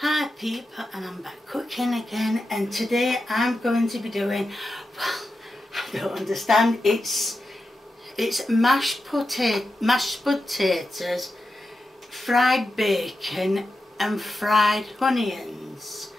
Hi people and I'm back cooking again and today I'm going to be doing, well I don't understand, it's it's mashed potato, mashed potatoes, fried bacon and fried onions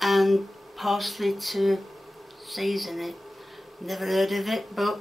and parsley to season it. Never heard of it but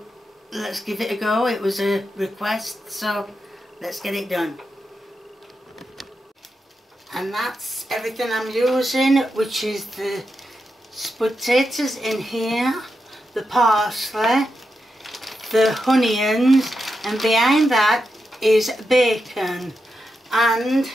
let's give it a go. It was a request so let's get it done. And that's everything I'm using which is the potatoes in here, the parsley, the onions and behind that is bacon. And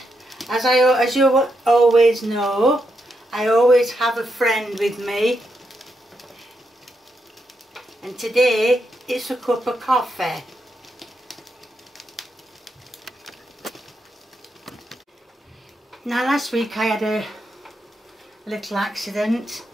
as I as you always know I always have a friend with me. And today it's a cup of coffee now last week I had a little accident.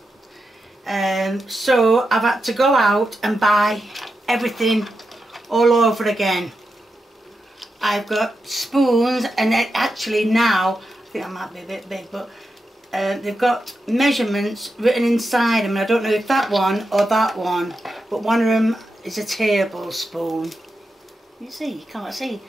Um, so I've had to go out and buy everything all over again. I've got spoons and actually now I think I might be a bit big but uh, they've got measurements written inside them I don't know if that one or that one but one of them is a tablespoon. You see you can't see.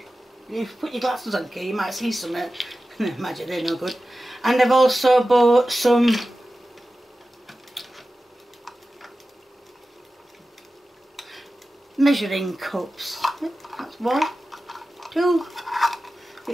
You put your glasses on you might see something imagine they're no good and I've also bought some measuring cups. That's one, two.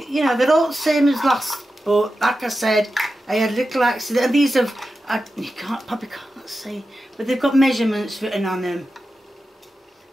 You know, they're all the same as last, but like I said, I had a little accident. And these have, I, you can't, probably can't see, but they've got measurements written on them.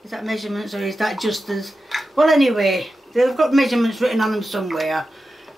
Is that measurements or is that just as, well anyway, they've got measurements written on them somewhere.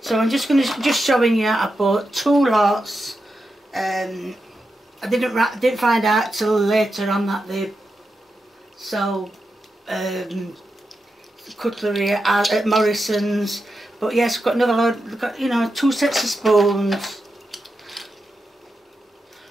So I'm just going to, just showing you, I bought two lots. Um, I didn't, didn't find out till later on that they sell um, cutlery at, at Morrison's. But yes, we've got another load, we've got, you know, two sets of spoons.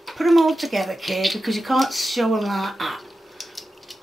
Put them all together, Kay, because you can't show them like that.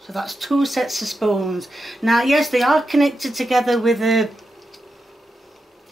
So that's two sets of spoons. Now, yes, they are connected together with a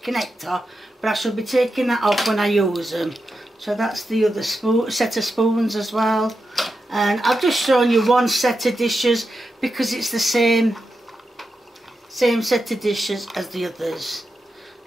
connector, but I shall be taking that off when I use them. So that's the other set of spoons as well. And I've just shown you one set of dishes because it's the same same set of dishes as the others.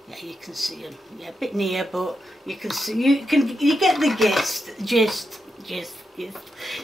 Yeah you can see them yeah a bit near but you can see you can you get the gist gist gist, gist.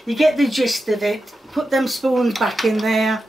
you get the gist of it. Put them spoons back in there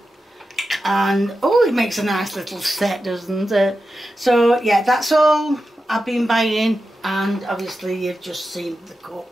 and oh it makes a nice little set doesn't it? So yeah that's all I've been buying. And obviously you've just seen the cup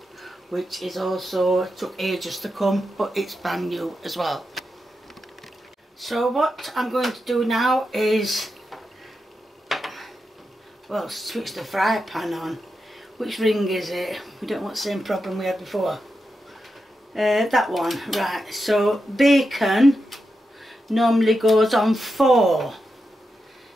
which is also took ages to come but it's brand new as well. So what I'm going to do now is well switch the fry pan on. Which ring is it? We don't want the same problem we had before. Uh, that one right. So bacon normally goes on four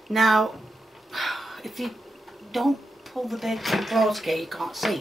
now if you don't pull the bacon close you can't see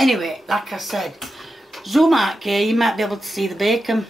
Anyway, like I said, zoom out here, you might be able to see the bacon.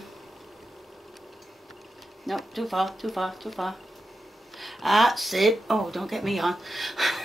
No, too far, too far, too far. That's it. Oh, don't get me on.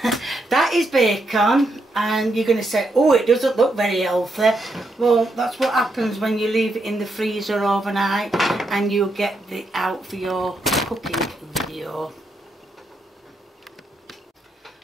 that is bacon and you're going to say, oh, it doesn't look very healthy. Well, that's what happens when you leave it in the freezer overnight and you get it out for your cooking video.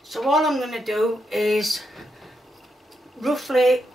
So all I'm going to do is roughly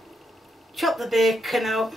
chop the bacon up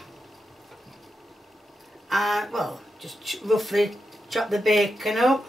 and well just roughly chop the bacon up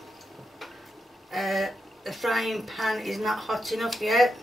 uh, the frying pan is not hot enough yet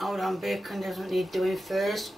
hold on bacon doesn't need doing first?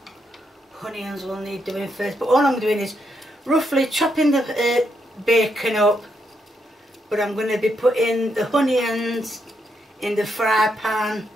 Onions will need doing first? But all I'm doing is roughly chopping the uh, bacon up but I'm going to be putting the onions in the fry pan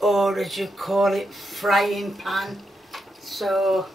or as you call it frying pan. So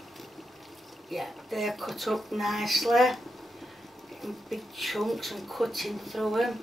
yeah they're cut up nicely. In big chunks and cutting through them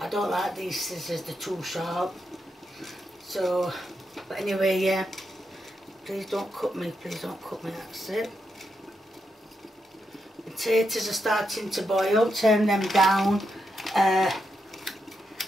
I don't like these scissors they're too sharp. So but anyway yeah. Please don't cut me please don't cut me that's it. Potatoes are starting to boil turn them down uh,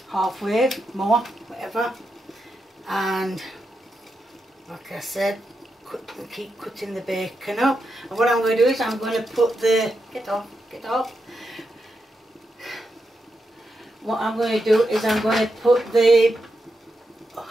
halfway more whatever. And like I said cut, keep cutting the bacon up. And what I'm going to do is I'm going to put the get off get off. What I'm going to do is I'm going to put the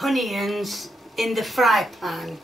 onions in the fry pan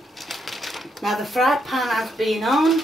now the fry pan has been on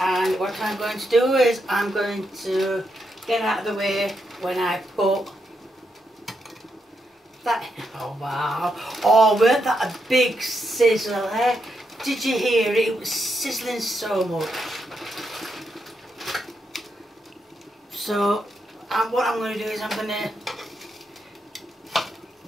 and what I'm going to do is I'm going to get out of the way when I put that, oh wow, oh weren't that a big sizzle eh? Did you hear it? It was sizzling so much. So what I'm going to do is I'm going to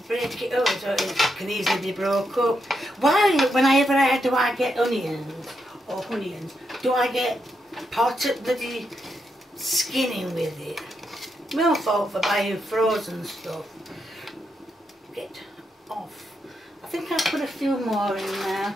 break it up so it can easily be broke up. Why, whenever I do I get onions or onions, do I get of the skinning with it? My fault for buying frozen stuff get off. I think I'll put a few more in there.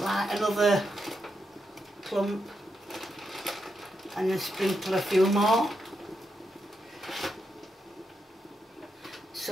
Like another clump and then sprinkle a few more.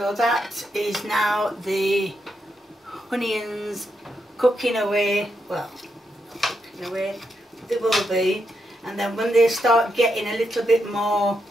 So that is now the onions cooking away, well, cooking away, they will be, and then when they start getting a little bit more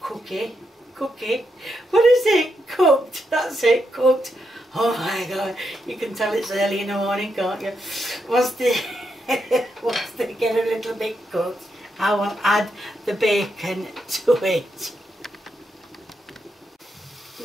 cookie, cookie. What is it? Cooked. That's it, cooked. Oh my God, you can tell it's early in the morning, can't you? Once they, once they get a little bit cooked, I will add the bacon to it.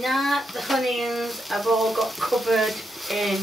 Now the onions have all got covered in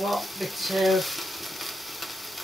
what bit of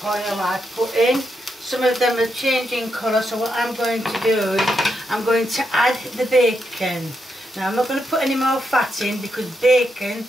oil I put in. Some of them are changing colour, so what I'm going to do is I'm going to add the bacon. Now I'm not going to put any more fat in because bacon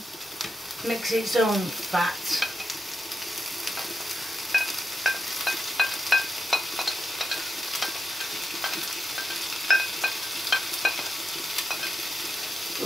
makes its own fat.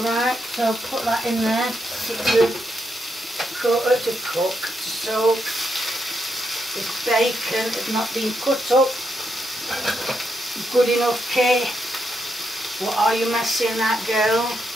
Right, so I'll put that in there to cook, to cook, to soak. This bacon has not been cut up good enough, Kay. What are you messing that girl?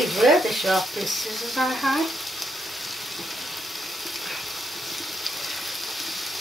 These were the sharpest scissors I had.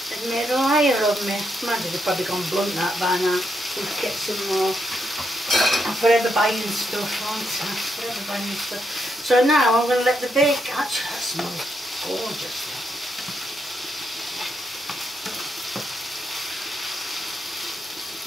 They made a liar of me. Imagine they've probably gone blunt that by now. We'll get some more. I'm forever buying stuff, aren't I? Forever buying stuff. So now I'm going to let the bake. Actually, that smells gorgeous.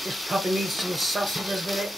Just probably need some sausages with it.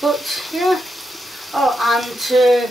But, yeah. Oh, and to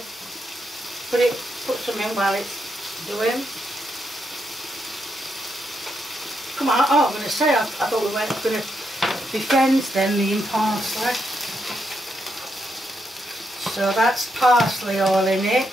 put it, put some in while it's doing. Come on, oh, I'm going to say, I, I thought we weren't going to be friends then, and parsley. So that's parsley all in it.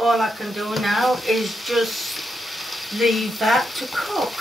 All I can do now is just leave that to cook.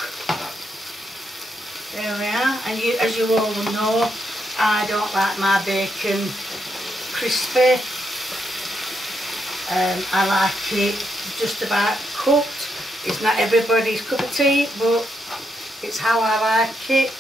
There we are. And you, as you all know, I don't like my bacon crispy. Um, I like it just about cooked. It's not everybody's cup of tea, but it's how I like it.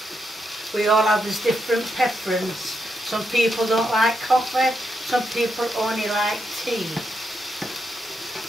We all have this different preference. Some people don't like coffee, some people only like tea.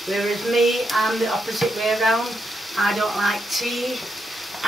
Whereas me, I'm the opposite way around. I don't like tea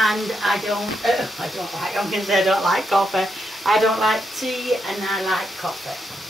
and I don't, uh, I don't like, I'm going to say I don't like coffee. I don't like tea and I like coffee.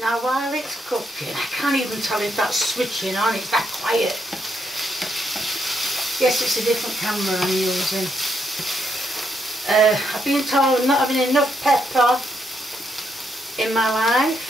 Now while it's cooking, I can't even tell if that's switching on, it's that quiet. Yes, it's a different camera I'm using. Uh, I've been told I'm not having enough pepper in my life.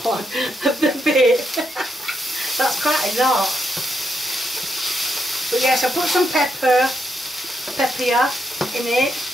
God, the bit. that's quite a lot. But yes, I put some pepper, pepper in it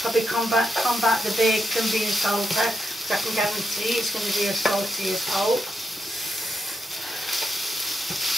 probably combat combat the bacon being salty because I can guarantee it's going to be as salty as salt.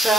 So,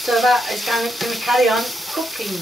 so that is going to carry on cooking.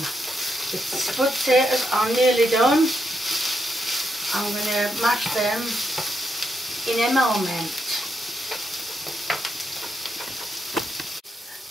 The spud potatoes are nearly done. I'm going to mash them in a moment.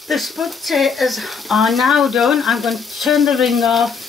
The spud potatoes are now done. I'm going to turn the ring off.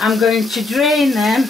I'm going to drain them.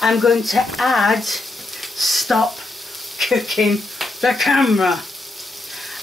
I'm going to add, stop cooking the camera.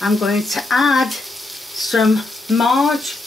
I'm going to add some marge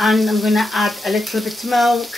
and I'm going to add a little bit of milk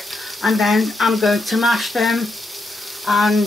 and then I'm going to mash them and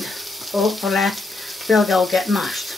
hopefully they'll all get mashed.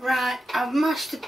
Right, I've mashed the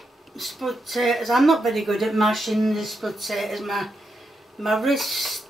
potatoes. I'm not very good at mashing the potatoes. My, my wrists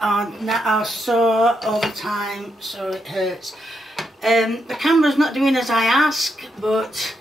are, are sore all the time so it hurts. Um, the camera's not doing as I ask but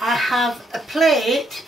I have a plate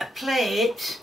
a plate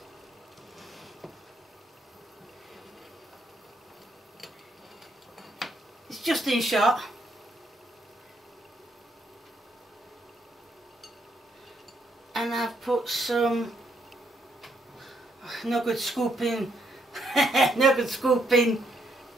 it's just in shot and I've put some no good scooping no good scooping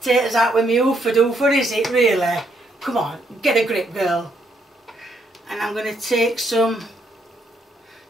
taters out with me oofa doofa is it really come on get a grip girl and I'm going to take some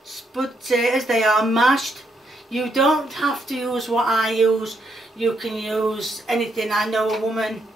spud taters, they are mashed. You don't have to use what I use, you can use anything. I know a woman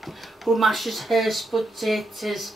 who mashes her spud potatoes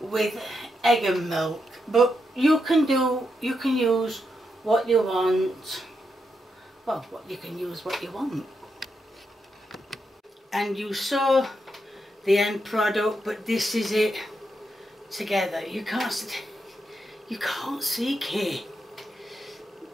with egg and milk, but you can do, you can use what you want. Well, what you can use what you want. And you saw the end product, but this is it together. You can't, you can't see here.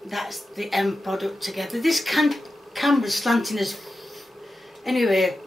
that's the end product together. This can camera's slanting as anyway.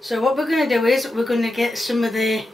So what we're going to do is we're going to get some of the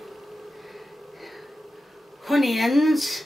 onions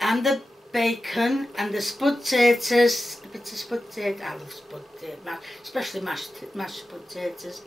and the bacon and the spud potatoes, a bit of spud potatoes, I love spud potatoes, especially mashed, mashed spud potatoes,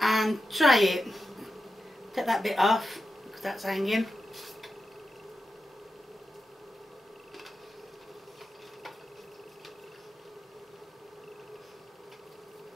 and try it. Take that bit off because that's hanging.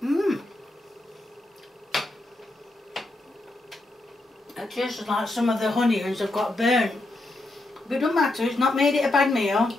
Mmm. It tastes like some of the onions have got burnt. But it doesn't matter, it's not made it a bad meal.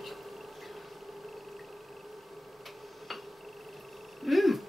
Mmm.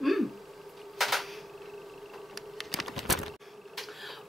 Mmm.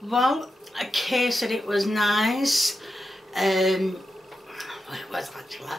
Well, case that it was nice. Um, well, it was actually.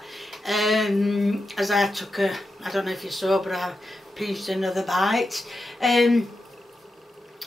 Um, as I took a, I don't know if you saw, but I pinched another bite. Um,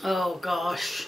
oh gosh.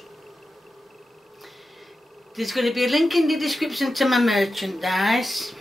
There's going to be a link in the description to my merchandise,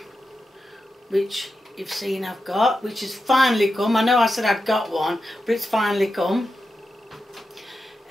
which you've seen I've got, which has finally come. I know I said I'd got one, but it's finally come.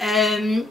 Um,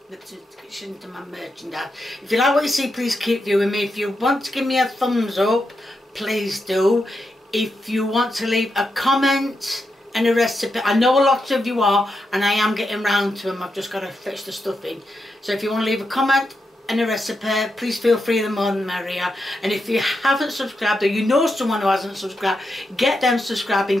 description to my merchandise. If you like what you see, please keep viewing me. If you want to give me a thumbs up, please do. If you want to leave a comment and a recipe, I know a lot of you are, and I am getting round to them. I've just got to fetch the stuff in. So if you want to leave a comment and a recipe, please feel free, the more the merrier. And if you haven't subscribed or you know someone who hasn't subscribed, get them subscribing,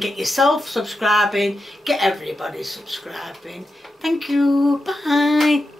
get yourself subscribing, get everybody subscribing. Thank you. Bye.